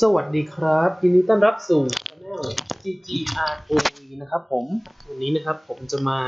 สวัสดีครับ ยินดีต้อนรับสู่ channel GGROV นะครับผม วันนี้นะครับผมจะมา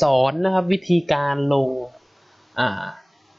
สอนนะครับวิธีการลงอา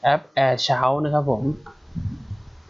แอป Air s h o u t นะครับผม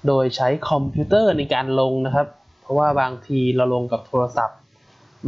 โดยใช้คอมพิวเตอร์ในการลงนะครับ เพราะว่าบางทีเราลงกับโทรศัพท์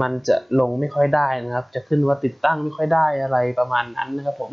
มันจะลงไม่ค่อยได้นะครับ จะขึ้นว่าติดตั้งไม่ค่อยได้อะไรประมาณนั้นนะครับผม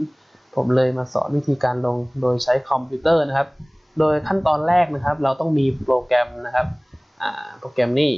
ผมเลยมาสอนวิธีการลงโดยใช้คอมพิวเตอร์นะครับ โดยขั้นตอนแรกนะครับ เราต้องมีโปรแกรมนะครับโปรแกรมนี้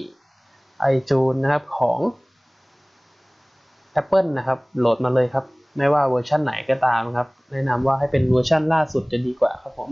iTunes นะครับของ Apple นะครับ โหลดมาเลยครับ ไม่ว่าเวอร์ชันไหนก็ตามครับ แนะนำว่าให้เป็นเวอร์ชันล่าสุดจะดีกว่าครับผม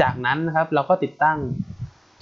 จากนั้นนะครับเราก็ติดตั้ง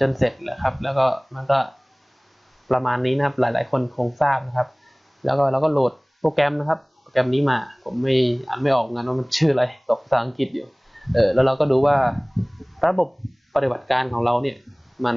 จนเสร็จแล้วครับ แล้วก็มันก็ประมาณนี้นะครับ หลาย ๆ คนคงทราบนะครับ แล้วก็เราก็โหลดโปรแกรมนะครับ โปรแกรมนี้มา ผมไม่อ่านไม่ออกงั้นว่ามันชื่ออะไรตกภาษาอังกฤษอยู่ เออ แล้วเราก็ดูว่า ระบบปฏิบัติการของเราเนี่ยมัน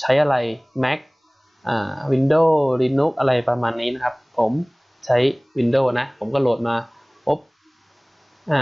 ใช้อะไร Mac อ่า Windows Linux อะไรประมาณนี้นะครับ ผมใช้ Windows นะ ผมก็โหลดมาปุ๊บอ่า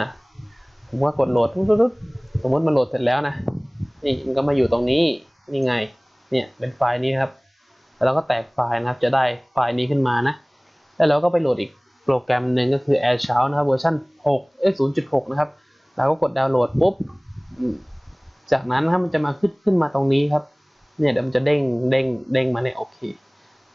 ผมก็กดโหลดปุ๊บสมมติมันโหลดเสร็จแล้วนะ นี่มันก็มาอยู่ตรงนี้นี่ไง เนี่ยเป็นไฟล์นี้ครับ แล้วเราก็แตกไฟล์นะครับ จะได้ไฟล์นี้ขึ้นมานะ แล้วเราก็ไปโหลดอีกโปรแกรมหนึ่งก็คือ Air s h o u t นะครับเวอร์ชัน6เอ้ย0.6 นะครับ เราก็กดดาวน์โหลดปุ๊บ จากนั้นนะครับมันจะมาขึ้นขึ้นมาตรงนี้ครับ เนี่ยเดี๋ยวมันจะเด้งเด้งเด้งมาเนี่ยโอเค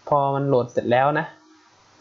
พอมันโหลดเสร็จแล้วนะ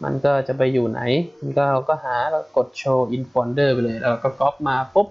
มันก็จะไปอยู่ไหน มันก็เราก็หาแล้วกด show in folder ไปเลยแล้วก็ก๊อปมาปุ๊บ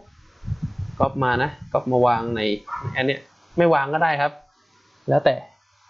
ก๊อปมานะก๊อปมาวางในอันเนี้ยไม่วางก็ได้ครับ แล้วแต่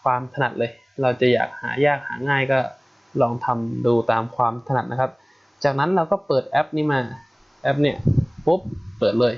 ความถนัดเลย เราจะอยากหายากหาง่ายก็ลองทำดูตามความถนัดนะครับ จากนั้นเราก็เปิดแอปนี้มาแอปเนี่ยปุ๊บเปิดเลย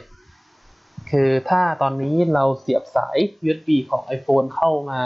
คือถ้าตอนนี้เราเสียบสาย USB ของ iPhone เข้ามา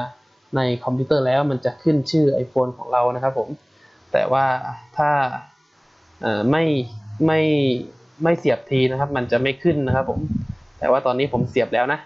ในคอมพิวเตอร์แล้วมันจะขึ้นชื่อ iPhone ของเรานะครับผม แต่ว่าถ้าไม่ไม่ไม่เสียบทีนะครับ มันจะไม่ขึ้นนะครับผม แต่ว่าตอนนี้ผมเสียบแล้วนะ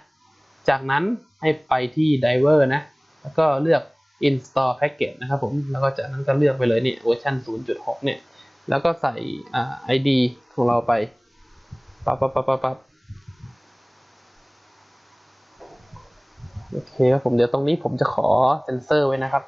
จากนั้นให้ไปที่ driver นะ แล้วก็เลือก install package นะครับผม แล้วก็จากนั้นก็เลือกไปเลยเนี่ยเวอร์ชัน0.6 เนี่ย แล้วก็ใส่ ID ของเราไปปั๊บปั๊บปั๊บปั๊บปั๊บ โอเคครับผมเดี๋ยวตรงนี้ผมจะขอเซ็นเซอร์ไว้นะครับ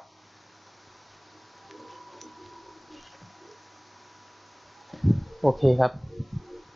โอเคครับ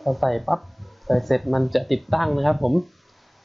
พอใส่ปั๊บใส่เสร็จมันจะติดตั้งนะครับ ผม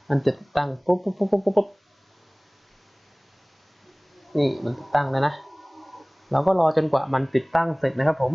มันจะติดตั้งปุ๊บปุ๊บปุ๊บปุ๊บปุ๊บปุ๊บนี่มันติดตั้งแล้วนะเราก็รอจนกว่ามันติดตั้งเสร็จนะครับ ผม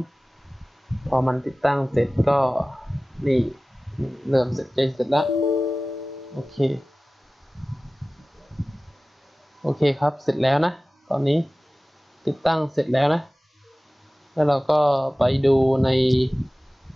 พอมันติดตั้งเสร็จก็นี่เริ่มเสร็จใจเสร็จแล้วโอเค เคครับเสร็จแล้วนะ ตอนนี้ติดตั้งเสร็จแล้วนะ แล้วเราก็ไปดูใน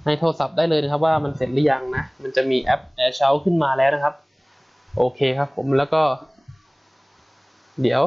ในโทรศัพท์ได้เลยนะครับว่ามันเสร็จหรือยังนะ มันจะมีแอป Air s h o u t ขึ้นมาแล้วนะครับ โอเคครับผมแล้วก็ เดี๋ยว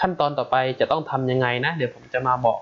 ขั้นตอนต่อไปจะต้องทำยังไงนะ เดี๋ยวผมจะมาบอก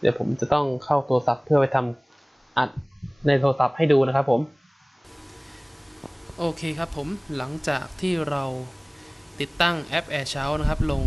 เดี๋ยวผมจะต้องเข้าโทรศัพท์เพื่อไปทำอัดในโทรศัพท์ให้ดูนะครับผม โอเคครับผมหลังจากที่เรา ติดตั้งแอป Air s h o u t นะครับลง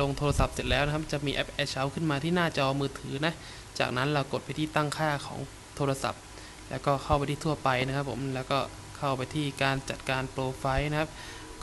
ลงโทรศัพท์เสร็จแล้วนะครับ จะมีแอป Air s h o u t ขึ้นมาที่หน้าจอมือถือนะ จากนั้นเรากดไปที่ตั้งค่าของโทรศัพท์ แล้วก็เข้าไปที่ทั่วไปนะครับผมแล้วก็เข้าไปที่การจัดการโปรไฟล์นะครับ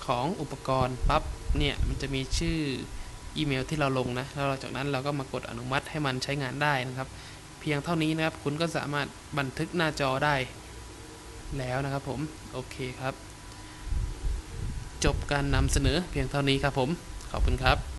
ของอุปกรณ์ปั๊บเนี่ยมันจะมีชื่ออีเมลที่เราลงนะแล้วจากนั้นเราก็มากดอนุมัติให้มันใช้งานได้นะครับ เพียงเท่านี้นะครับ คุณก็สามารถบันทึกหน้าจอได้แล้วนะครับผม โอเคครับ จบการนำเสนอเพียงเท่านี้ครับผม ขอบคุณครับ